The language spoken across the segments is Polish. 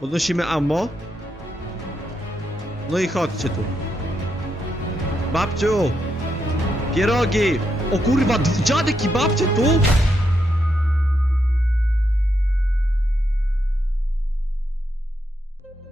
Podnosimy ammo. No i chodźcie tu. Babciu! Pierogi! O kurwa, dziadek i babcie tu?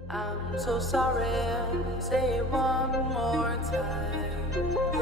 I'm so sorry. Say one more time.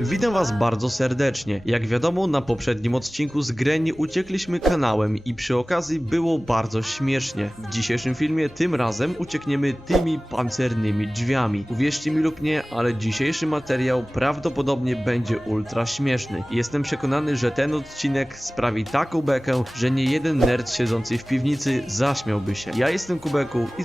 Witam was bardzo serdecznie. Jak wiadomo, na poprzednim odcinku z Greni uciekliśmy kanałem i przy okazji było bardzo śmiesznie. W dzisiejszym filmie tym razem uciekniemy tymi pancernymi drzwiami. Uwierzcie mi lub nie, ale dzisiejszy materiał prawdopodobnie będzie ultra śmieszny. Jestem przekonany, że ten odcinek sprawi taką bekę, że nie jeden nerd siedzący w piwnicy zaśmiałby się. Ja jestem Kubeku i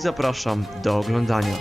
zapraszam do oglądania.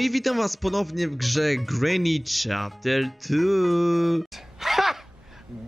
I witam was ponownie w grze Granny Chapter 2.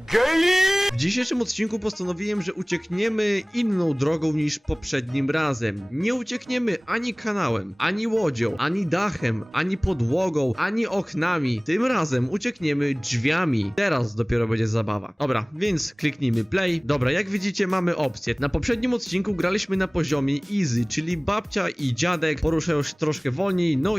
W dzisiejszym odcinku postanowiłem, że uciekniemy inną drogą niż poprzednim razem. Nie uciekniemy ani kanałem, ani łodzią, ani dachem, ani podłogą, ani oknami. Tym razem uciekniemy drzwiami. Teraz dopiero będzie zabawa. Dobra, więc kliknijmy play. Dobra, jak widzicie mamy opcję. Na poprzednim odcinku graliśmy na poziomie easy, czyli babcia i dziadek poruszają się troszkę wolniej, no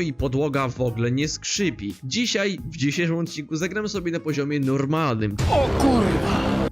i podłoga w ogóle nie skrzypi. Dzisiaj, w dzisiejszym odcinku zagramy sobie na poziomie normalnym.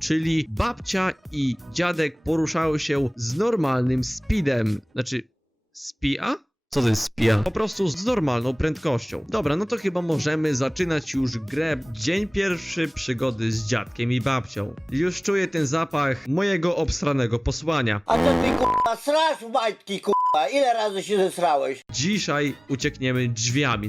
Czyli babcia i dziadek poruszały się z normalnym speedem. Znaczy, spia? Co to jest spia? Po prostu z normalną prędkością. Dobra, no to chyba możemy zaczynać już grę. Dzień pierwszy przygody z dziadkiem i babcią. Już czuję ten zapach mojego obstranego posłania. A to ty kurwa srasz w majtki kurwa, ile razy się zesrałeś? Dzisiaj uciekniemy drzwiami.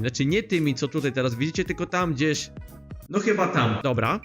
Znaczy nie tymi, co tutaj teraz widzicie, tylko tam gdzieś. No chyba tam. Dobra.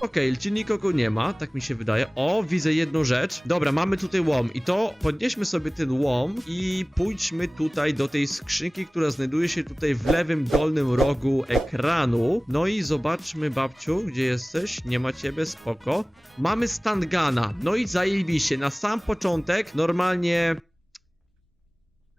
Okej, czyli nikogo nie ma, tak mi się wydaje. O, widzę jedną rzecz. Dobra, mamy tutaj łom i to podnieśmy sobie ten łom i pójdźmy tutaj do tej skrzynki, która znajduje się tutaj w lewym dolnym rogu ekranu. No i zobaczmy, babciu, gdzie jesteś? Nie ma ciebie, spoko. Mamy stangana. No i zajebiście, na sam początek normalnie...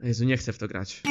Jezu, nie chcę w to grać.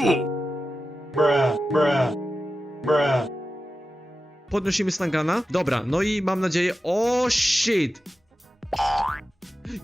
bruh, bruh, bruh. Podnosimy stangana. Dobra, no i mam nadzieję. O shit!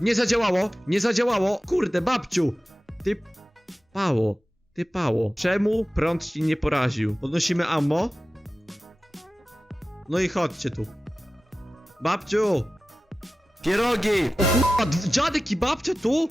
Nie zadziałało! Nie zadziałało! Kurde, babciu! Ty pało. Ty pało. Czemu prąd ci nie poraził? Podnosimy ammo. No i chodźcie tu. Babciu! Pierogi! O kurwa, dziadek i babcia tu?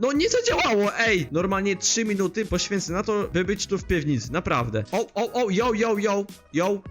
No nie zadziałało, ej! Normalnie 3 minuty poświęcę na to, by być tu w piwnicy, naprawdę. O, o, o, yo, yo, yo, yo.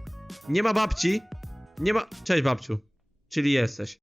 Nie ma babci. Nie ma... Cześć babciu. Czyli jesteś.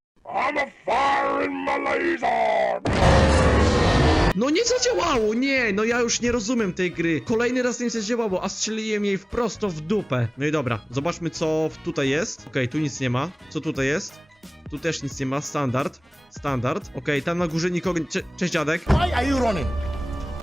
No nie zadziałało, nie, no ja już nie rozumiem tej gry. Kolejny raz nie zadziałało, a strzeliłem jej wprost w dupę. No i dobra, zobaczmy co tutaj jest. Okej, tu nic nie ma. Co tutaj jest? Tu też nic nie ma, standard. Standard. Okej, tam na górze nikogo... Cze cześć dziadek. Why are you running?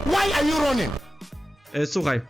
Why are you running? E, słuchaj,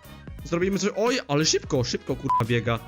zrobimy coś. Oj, ale szybko, szybko kurwa biega.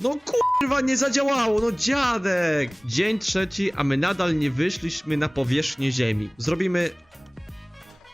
No kurwa, nie zadziałało, no dziadek! Dzień trzeci, a my nadal nie wyszliśmy na powierzchnię ziemi. Zrobimy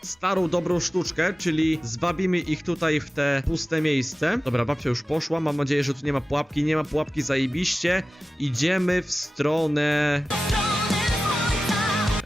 starą, dobrą sztuczkę, czyli zwabimy ich tutaj w te puste miejsce. Dobra, babcia już poszła, mam nadzieję, że tu nie ma pułapki, nie ma pułapki, zajebiście. Idziemy w stronę...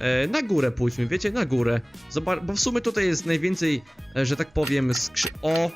E, na górę pójdźmy, wiecie, na górę. Zobacz, bo w sumie tutaj jest najwięcej, e, że tak powiem, skrzy... O!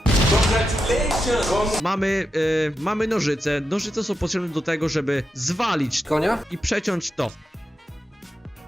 Mamy, e, mamy nożyce. Nożyce są potrzebne do tego, żeby zwalić Konia? i przeciąć to.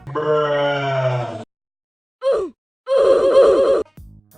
Bruh.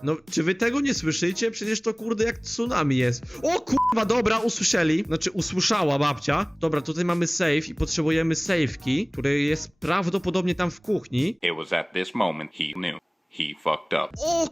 No, czy wy tego nie słyszycie? Przecież to kurde jak tsunami jest. O kurwa, dobra, usłyszeli. Znaczy, usłyszała babcia. Dobra, tutaj mamy safe i potrzebujemy safeki, który jest prawdopodobnie tam w kuchni. It was at this moment he knew he fucked up. O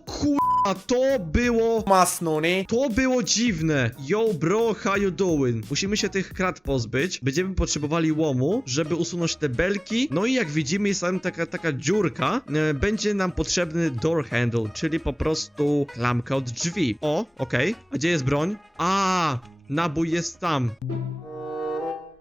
kurwa, to było... Masnuni. To było dziwne. Yo bro, how you doing? Musimy się tych krat pozbyć. Będziemy potrzebowali łomu, żeby usunąć te belki. No i jak widzimy jest tam taka, taka dziurka. E, będzie nam potrzebny door handle, czyli po prostu klamka od drzwi. O, okej. A gdzie jest broń? A, nabój jest tam.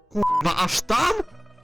Kurwa, aż tam?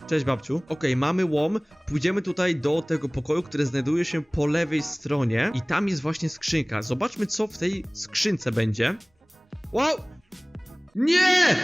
Cześć babciu. Okej, mamy łom. Pójdziemy tutaj do tego pokoju, który znajduje się po lewej stronie. I tam jest właśnie skrzynka. Zobaczmy, co w tej skrzynce będzie. Wow! Nie!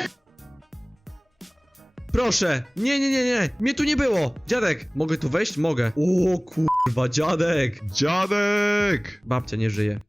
Proszę! Nie, nie, nie, nie! Mnie tu nie było! Dziadek! Mogę tu wejść? Mogę. O kurwa, dziadek! Dziadek! Babcia nie żyje.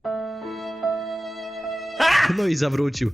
No i zawrócił.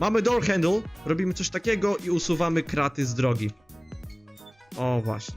Mamy door handle, robimy coś takiego i usuwamy kraty z drogi. O, właśnie.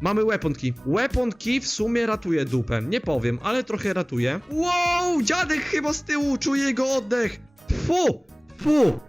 Mamy weapon key. Weapon key w sumie ratuje dupę. Nie powiem, ale trochę ratuje. Wow, dziadek chyba z tyłu, czuję jego oddech. Fu, fu.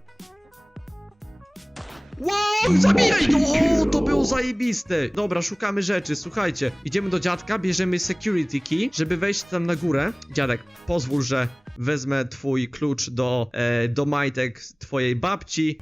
Wow, zabijaj to! O, to było zajebiste. Dobra, szukamy rzeczy, słuchajcie. Idziemy do dziadka, bierzemy security key, żeby wejść tam na górę. Dziadek, pozwól, że wezmę twój klucz do, e, do majtek twojej babci.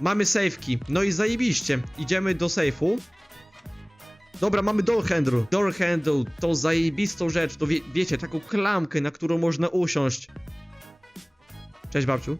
Mamy sejfki. No i zajebiście. Idziemy do sejfu. Dobra, mamy door handle. Door handle to zajebistą rzecz. To wie, wiecie, taką klamkę, na którą można usiąść. Cześć, babciu.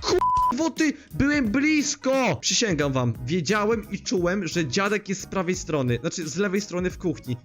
Kurwo ty, byłem blisko! Przysięgam wam, wiedziałem i czułem, że dziadek jest z prawej strony, znaczy z lewej strony w kuchni.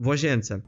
W łazience.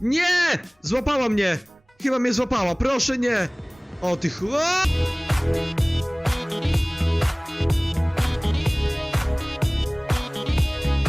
Nie! Złapała mnie! Chyba mnie złapała, proszę nie! O ty chła...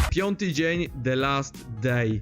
Piąty dzień, the last day.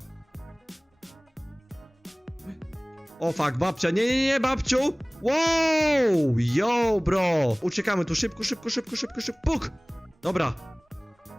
O fuck, babcia, nie, nie, nie, babciu! Wow! Yo, bro! Uciekamy tu szybko, szybko, szybko, szybko, szybko. Puk! Dobra.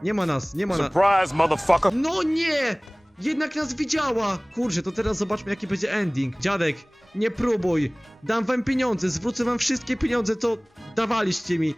Nie ma nas, nie ma nas. Surprise, motherfucker. No nie! Jednak nas widziała! Kurczę, to teraz zobaczmy jaki będzie ending. Dziadek, nie próbuj! Dam wam pieniądze, zwrócę wam wszystkie pieniądze, co dawaliście mi.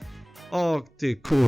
O, ty kurwa.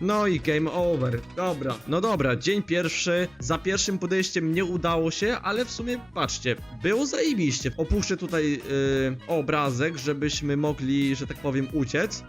No i game over. Dobra, no dobra, dzień pierwszy. Za pierwszym podejściem nie udało się, ale w sumie patrzcie, było zajebiście. Opuszczę tutaj yy, obrazek, żebyśmy mogli, że tak powiem, uciec.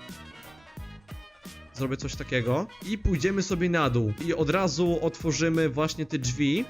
Zrobię coś takiego i pójdziemy sobie na dół. I od razu otworzymy właśnie te drzwi.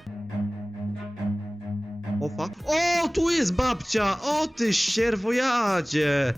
O fuck. O, tu jest babcia! O ty sierwojadzie!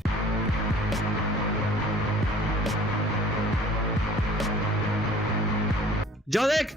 Dziadek!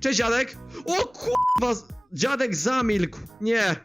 Cześć dziadek! O kurwa! Dziadek zamilkł! Nie!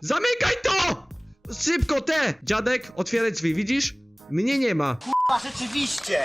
Zamykaj to! Szybko te! Dziadek, otwieraj drzwi, widzisz? Mnie nie ma. A rzeczywiście!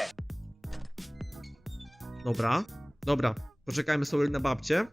Dobra, dobra. Poczekajmy sobie na babcię.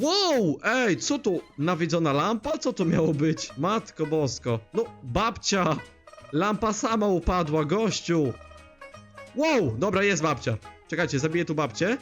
Wow! Ej, co to? Nawiedzona lampa? Co to miało być? Matko bosko. No, babcia! Lampa sama upadła, gościu! Wow! Dobra, jest babcia. Czekajcie, zabiję tu babcię.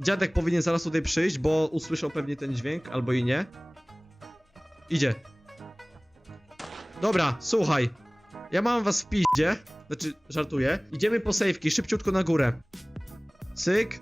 Dziadek powinien zaraz tutaj przyjść, bo usłyszał pewnie ten dźwięk, albo i nie. Idzie. Dobra, słuchaj. Ja mam was w piździe. Znaczy, żartuję. Idziemy po safeki, szybciutko na górę. Cyk.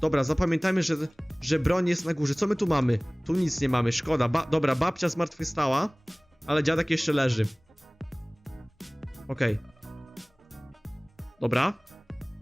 Dobra, zapamiętajmy, że, że broń jest na górze. Co my tu mamy? Tu nic nie mamy, szkoda. Ba dobra, babcia zmartwychwstała, ale dziadek jeszcze leży. Okej. Dobra.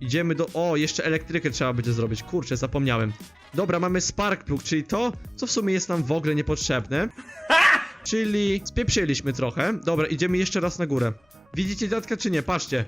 Idziemy do... O, jeszcze elektrykę trzeba będzie zrobić. Kurczę, zapomniałem. Dobra, mamy spark plug, czyli to, co w sumie jest nam w ogóle niepotrzebne. Czyli spieprzyliśmy trochę. Dobra, idziemy jeszcze raz na górę. Widzicie dziadka czy nie? Patrzcie.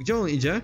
Gdzie on idzie?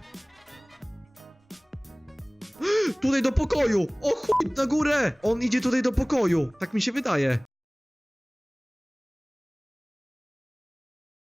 Tutaj do pokoju! O chuj, na górę! On idzie tutaj do pokoju. Tak mi się wydaje.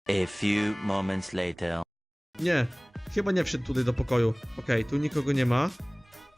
A few moments later. Nie, chyba nie wszedł tutaj do pokoju. Okej, tu nikogo nie ma.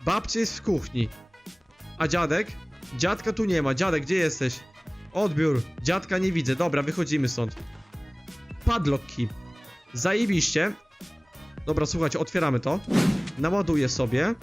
Babcia jest w kuchni. A dziadek? Dziadka tu nie ma. Dziadek, gdzie jesteś? Odbiór. Dziadka nie widzę. Dobra, wychodzimy stąd. Padlock key. Zajebiście. Dobra, słuchajcie, otwieramy to. Naładuję sobie.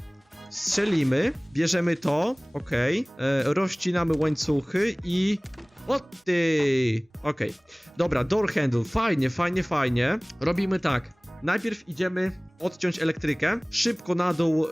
Strzelimy. Bierzemy to. Okej. E, Rozcinamy łańcuchy i... O ty! Okej. Dobra, door handle. Fajnie, fajnie, fajnie. Robimy tak. Najpierw idziemy odciąć elektrykę, szybko na dół y,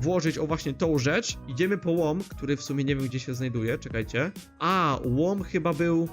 włożyć o właśnie tą rzecz. Idziemy po łom, który w sumie nie wiem gdzie się znajduje, czekajcie. A, łom chyba był...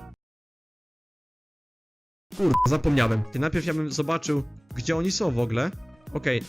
Kurde, zapomniałem. Ty najpierw ja bym zobaczył, gdzie oni są w ogóle. Okej,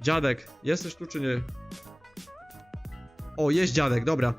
dziadek, jesteś tu czy nie? O, jest dziadek, dobra.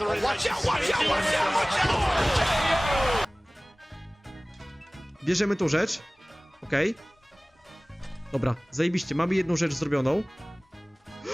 Bierzemy tą rzecz. Okej. Dobra, zajebiście, mamy jedną rzecz zrobioną.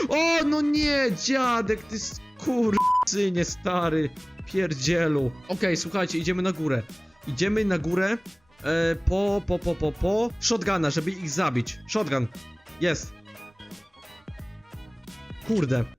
O, no nie, dziadek, ty skurczynie stary, pierdzielu. Okej, słuchajcie, idziemy na górę. Idziemy na górę e, po, po, po, po, po shotguna, żeby ich zabić. Shotgun, jest. Kurde.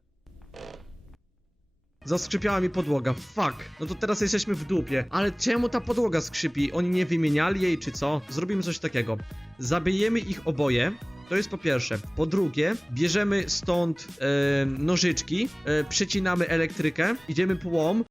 Zaskrzypiała mi podłoga, fuck. No to teraz jesteśmy w dupie. Ale czemu ta podłoga skrzypi? Oni nie wymieniali jej czy co? Zrobimy coś takiego. Zabijemy ich oboje. To jest po pierwsze. Po drugie, bierzemy stąd e, nożyczki, e, przecinamy elektrykę, idziemy po łom.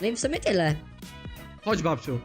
No i w sumie tyle. Chodź babciu.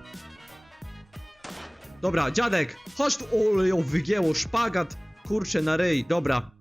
Dobra, dziadek, chodź tu. O, ją wygięło, szpagat, kurczę, na ryj, dobra.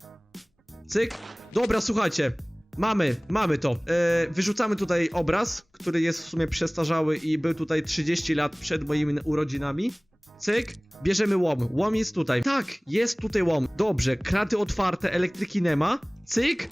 Cyk. Dobra, słuchajcie. Mamy, mamy to. E, wyrzucamy tutaj obraz, który jest w sumie przestarzały i był tutaj 30 lat przed moimi urodzinami. Cyk. Bierzemy łom. Łom jest tutaj. Tak, jest tutaj łom. Dobrze, kraty otwarte, elektryki nie ma. Cyk.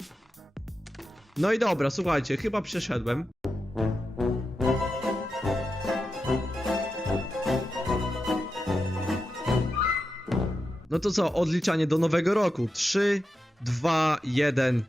No i dobra, słuchajcie, chyba przeszedłem. No to co, odliczanie do nowego roku. 3, 2, 1.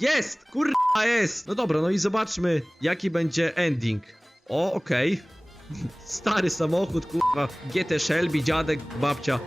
Jest! Kurwa jest! No dobra, no i zobaczmy, jaki będzie ending. O, okej. Stary samochód, kurwa. GT Shelby, dziadek, babcia.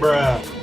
Bruh.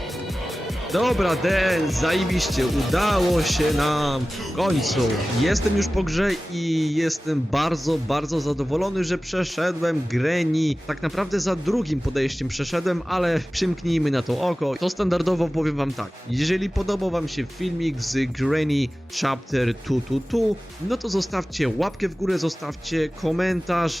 Dobra, Den, zajebiście, udało się nam w końcu. Jestem już po grze i jestem bardzo, bardzo zadowolony, że przeszedłem Granny. Tak naprawdę za drugim podejściem przeszedłem, ale przymknijmy na to oko. To standardowo powiem wam tak. Jeżeli podobał wam się filmik z Granny Chapter 222, no to zostawcie łapkę w górę, zostawcie komentarz,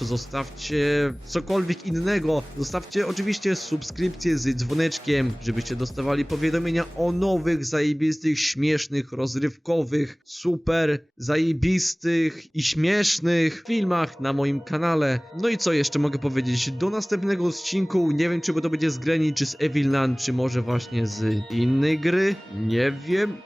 zostawcie cokolwiek innego. Zostawcie oczywiście subskrypcję z dzwoneczkiem, żebyście dostawali powiadomienia o nowych, zajebistych, śmiesznych, rozrywkowych, super zajebistych i śmiesznych filmach na moim kanale. No i co jeszcze mogę powiedzieć? Do następnego odcinku, nie wiem czy to będzie z Granny, czy z Evilland, czy może właśnie z innej gry, nie wiem.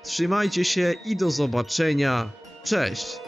Trzymajcie się i do zobaczenia. Cześć!